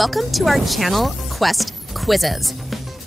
Welcome to our channel, Quest Quizzes.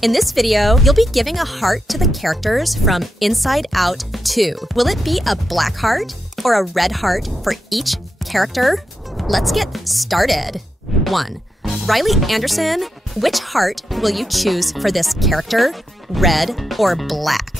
In this video, you'll be giving a heart to the characters from Inside Out 2. Will it be a black heart or a red heart for each character? Let's get started. 1. Riley Andersen, which heart will you choose for this character, red or black?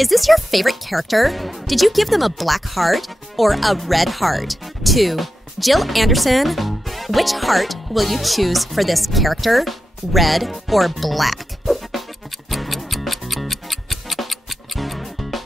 Is this your favorite character? Did you give them a black heart or a red heart? 2. Jill Andersen, which heart will you choose for this character, red or black?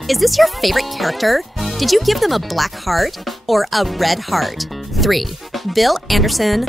Is this your favorite character? Did you give them a black heart or a red heart? 3. Bill Andersen,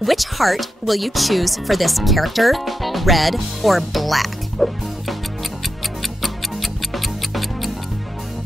which heart will you choose for this character, red or black?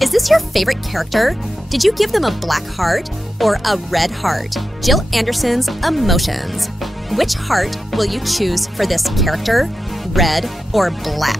Is this your favorite character? Did you give them a black heart or a red heart? Jill Andersen's Emotions. Which heart will you choose for this character, red or black?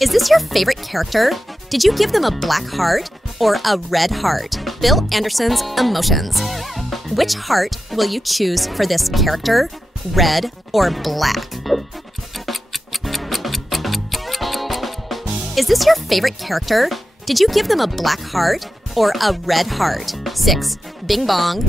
Is this your favorite character? Did you give them a black heart or a red heart? Bill Andersen's Emotions. Which heart will you choose for this character, red or black? Is this your favorite character? Did you give them a black heart or a red heart? 6. Bing Bong.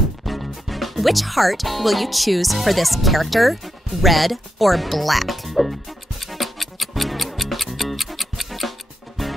Which heart will you choose for this character, red or black?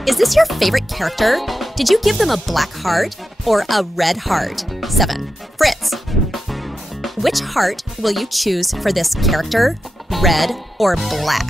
Is this your favorite character? Did you give them a black heart or a red heart? 7. Fritz. Which heart will you choose for this character, red or black?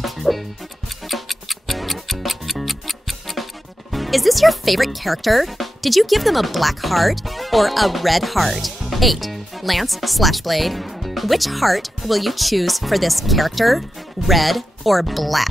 Is this your favorite character? Did you give them a black heart or a red heart? 8. Lance Slashblade. Which heart will you choose for this character, red or black?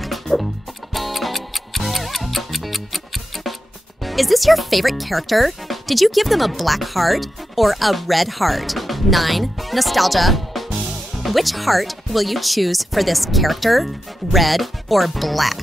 Is this your favorite character? Did you give them a black heart or a red heart? 9. Nostalgia. Which heart will you choose for this character, red or black?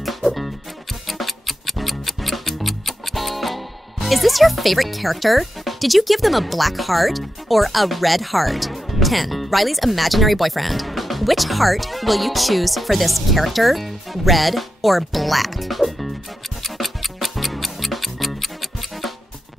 Is this your favorite character? Did you give them a black heart or a red heart? 10. Riley's imaginary boyfriend. Which heart will you choose for this character, red or black?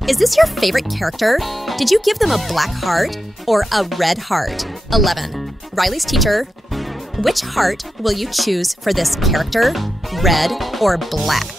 Is this your favorite character? Did you give them a black heart or a red heart? 11. Riley's teacher. Which heart will you choose for this character, red or black?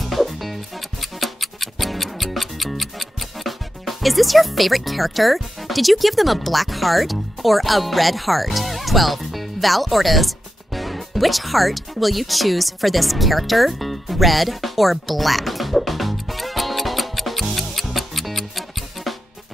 Is this your favorite character? Did you give them a black heart or a red heart? 12. Val Ortiz. Which heart will you choose for this character, red or black?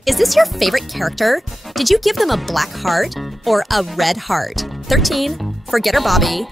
Is this your favorite character? Did you give them a black heart or a red heart? 13. Forgetter Bobby.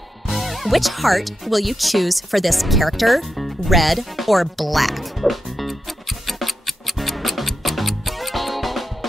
Which heart will you choose for this character, red or black?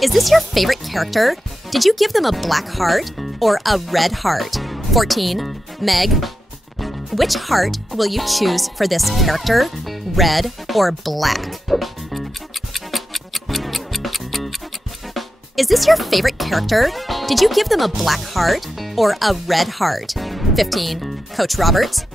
Is this your favorite character? Did you give them a black heart or a red heart? 14. Meg. Which heart will you choose for this character, red or black? Is this your favorite character? Did you give them a black heart or a red heart? 15. Coach Roberts.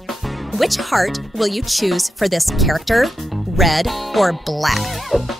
Which heart will you choose for this character, red or black?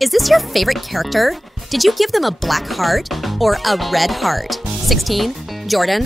Is this your favorite character? Did you give them a black heart or a red heart? 16. Jordan.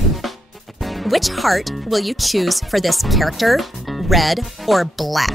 Which heart will you choose for this character, red or black?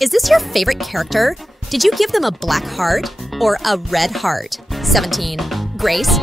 Is this your favorite character? Did you give them a black heart or a red heart? 17. Grace.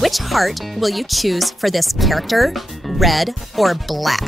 Which heart will you choose for this character, red or black?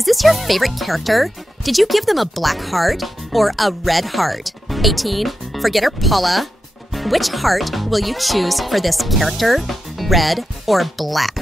Is this your favorite character? Did you give them a black heart or a red heart? 18. Forgetter Paula. Which heart will you choose for this character, red or black?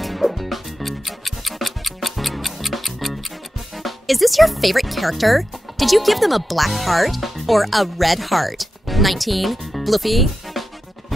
Is this your favorite character? Did you give them a black heart or a red heart? 19. Bloofy.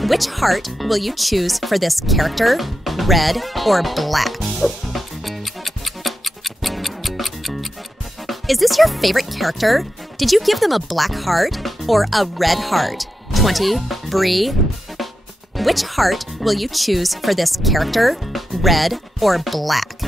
Which heart will you choose for this character, red, or black? Is this your favorite character? Did you give them a black heart or a red heart? 20. Bree. Which heart will you choose for this character, red or black?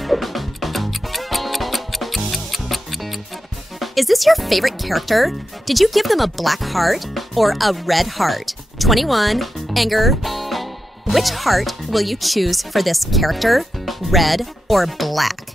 Is this your favorite character? Did you give them a black heart or a red heart? 21. Anger. Which heart will you choose for this character, red or black?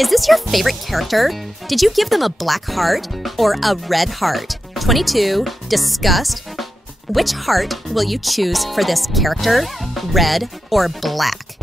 Is this your favorite character? Did you give them a black heart or a red heart? 22. Disgust. Which heart will you choose for this character, red or black?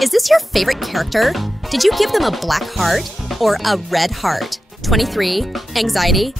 Is this your favorite character? Did you give them a black heart or a red heart? 23. Anxiety.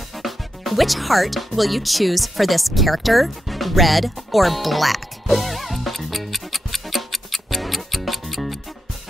Which heart will you choose for this character, red or black?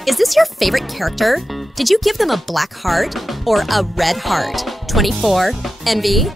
Is this your favorite character? Did you give them a black heart or a red heart? 24. Envy.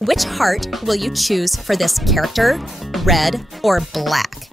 Which heart will you choose for this character, red or black?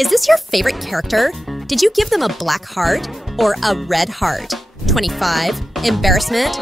Is this your favorite character? Did you give them a black heart or a red heart? 25. Embarrassment.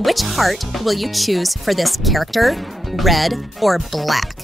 Which heart will you choose for this character, red or black?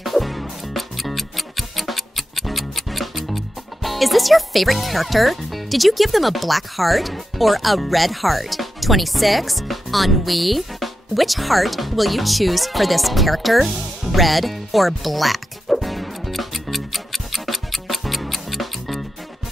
Is this your favorite character? Did you give them a black heart or a red heart? 26. Ennui. Which heart will you choose for this character, red or black?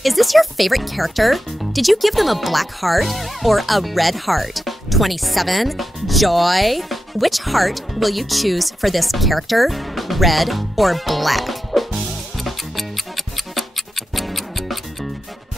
Is this your favorite character? Did you give them a black heart or a red heart? 27. Joy. Which heart will you choose for this character, red or black?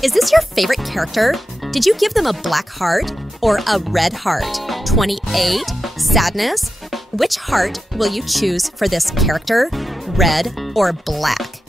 Is this your favorite character? Did you give them a black heart or a red heart? 28. Sadness. Which heart will you choose for this character, red or black?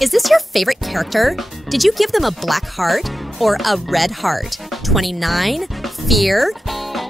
Is this your favorite character? Did you give them a black heart or a red heart? 29. Fear.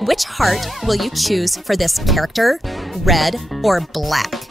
Which heart will you choose for this character, red or black?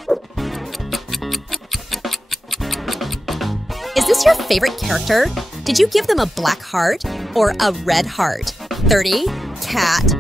Is this your favorite character? Did you give them a black heart or a red heart? 30. Cat.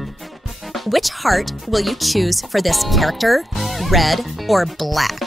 Which heart will you choose for this character, red or black?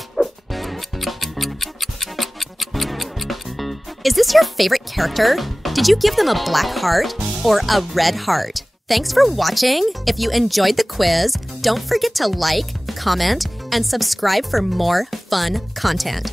Is this your favorite character? Did you give them a black heart or a red heart? Thanks for watching. If you enjoyed the quiz, don't forget to like, comment, and subscribe for more fun content.